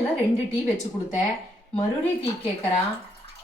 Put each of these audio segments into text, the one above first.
காலையில ரெண்டு டீ வச்சு கொடுத்தேன். மறுபடியும் டீ கேக்குறான்.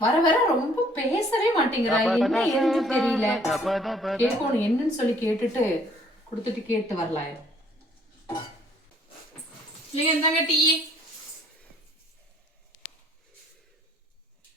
வர வர ரொம்ப பேசவே மாட்டேங்கிறான் என்ன ஏன்னு தெரியல. கேட்கணும் என்னன்னு சொல்லி கேட்டுட்டு கொடுத்துட்டு கேட்டு வரலாம் இல்லைங்க இந்தாங்க டீ.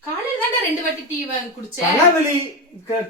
காலையில தாங்க ரெண்டு வாட்டி டீ குடிச்சேன்.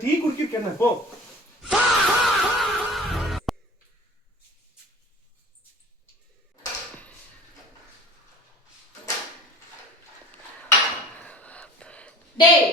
டீ குடிக்க போ. டேய்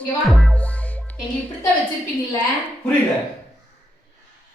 இங்க வா. எங்க இப்படித்தான் வச்சிருப்பீங்கல்ல? புரியல.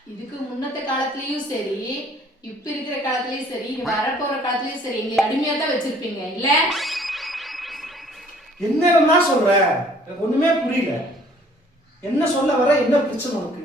இதுக்கு முன்னத்த காலத்துலயும் சரி இப்ப இருக்கிற காலத்துலயும் சரி இனி வரப்போற காலத்துலயும் சரி எங்களை அடிமையா தான் வச்சிருப்பீங்க இல்ல? என்னதான் சொல்ற. எனக்கு ஒண்ணுமே புரியல. என்ன சொல்ல வர என்ன பிரச்சனை உனக்கு?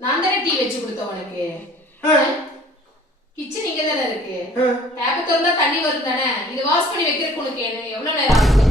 நான் தானே டீ வச்சு கொடுத்தேன் உனக்கு ஆ, கிச்சன் இங்க தானே இருக்கு. டேப் திறந்தா தண்ணி வரும் தானே? இது வாஷ் பண்ணி வைக்கிறதுக்கு உனக்கு எவ்வளவு நேரம் ஆகும்?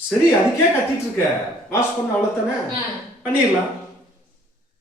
சரி அதுக்கே கத்திட்டு இருக்க. வாஷ் பண்ண அவ்வளவுதானே? ஆ. பண்ணிடலாம்.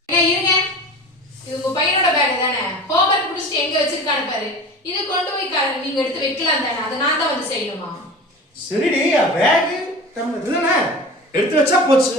இருங்க. இது உங்க பையனோட பேக் தானே? ஹோம்ஒர்க் முடிச்சுட்டு எங்க வச்சிருக்கான்னு பாரு. இது கொண்டு போய் நீங்க எடுத்து வைக்கலாம் தானே? அதை நான் தான் வந்து செய்யணுமா? சரிடி பேகு நம்ம இதுதானே? எடுத்து வச்சா போச்சு.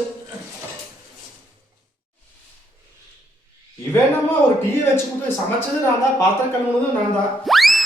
இவனமா ஒரு டீயை வச்சு கொடுத்து சமைச்சது நான் தான் பாத்திரம் கழுவுனதும் நான் தான்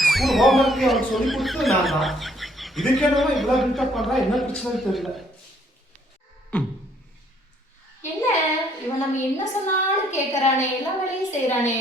ஸ்கூல் ஹோம்ஒர்க் அவனுக்கு சொல்லி கொடுத்தது நான் தான் இதுக்கு என்னமோ இவ்வளவு பில்டப் பண்றா என்ன பிரச்சனை தெரியல. என்ன? இவன் நம்ம என்ன சொன்னாலும் கேட்கறானே எல்லா வேலையும் செய்யறானே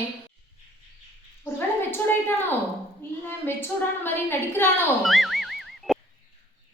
ஒருவேளை மெச்சூர்ட் ஆயிட்டானோ? இல்ல மெச்சூர்டான மாதிரி நடிக்கிறானோ?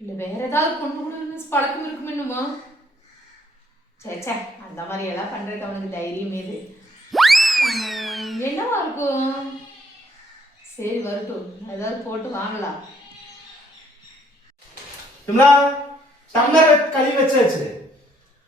இல்ல வேற ஏதாவது பொண்ணு கூட பழக்கம் இருக்கும் என்னமா சே சே அந்த மாதிரி எல்லாம் பண்றதுக்கு அவனுக்கு தைரியம் இது என்னவா இருக்கும்? சரி வரட்டும். ஏதாவது போட்டு வாங்கலாம். விமலா டம்ளர் கழுவி வச்சாச்சு.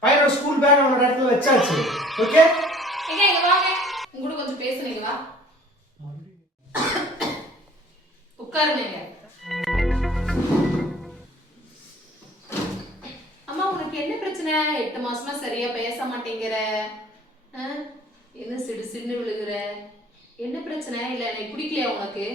பையனோட ஸ்கூல் பேக் அவனோட இடத்துல வச்சாச்சு. ஓகே எங்க இங்க வாங்க. உங்க கூட கொஞ்சம் பேசுனீங்க வா. உட்காருங்க அம்மா உனக்கு என்ன பிரச்சனை? எட்டு மாசமா சரியா பேச மாட்டேங்கிற? என்ன சிடு சின்னு விழுகுற? என்ன பிரச்சனை? இல்லை எனக்கு பிடிக்கலையா உனக்கு?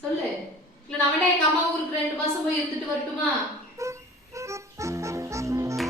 சொல்லு. இல்ல நான் வேணா எங்க அம்மா ஊருக்கு ரெண்டு மாசம் போய் இருந்துட்டு வரட்டுமா?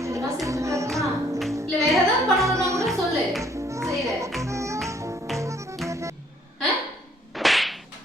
ரெண்டு மாதம் இருந்துட்டு வரட்டுமா? இல்ல வேற ஏதாவது பண்ணணும்னா கூட சொல்லு. செய்கிறேன்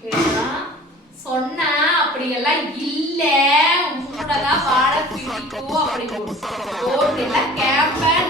ஏன்னா, சொன்னா அப்படியெல்லாம் இல்ல. உங்களோடதான் வாழ பிடிக்கும் அப்படின்னு ஓட்டெல்லாம் கேட்பேன்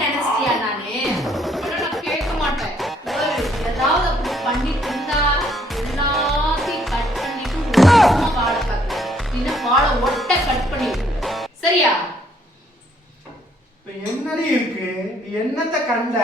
என்னடி இருக்கு? நீ என்னத்த கண்ட?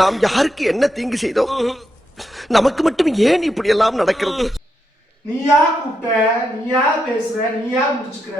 நாம் யாருக்கு என்ன தீங்கு செய்தோம் நமக்கு மட்டும் ஏன் இப்படி எல்லாம் நடக்கிறது? நீயா கூப்பிட்ட நீயா பேசுற நீயா முடிச்சுக்கிற?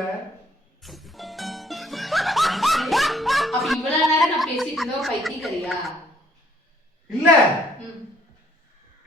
இல்ல.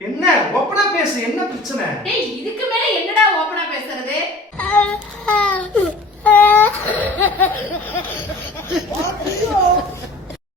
என்ன? ஓப்பனா பேசு என்ன பிரச்சனை? டேய் இதுக்கு மேல என்னடா ஓபனா பேசுறது?